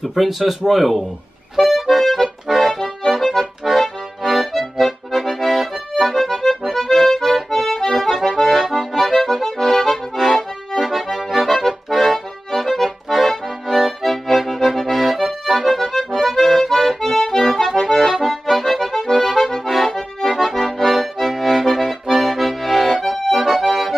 The Princess Royal.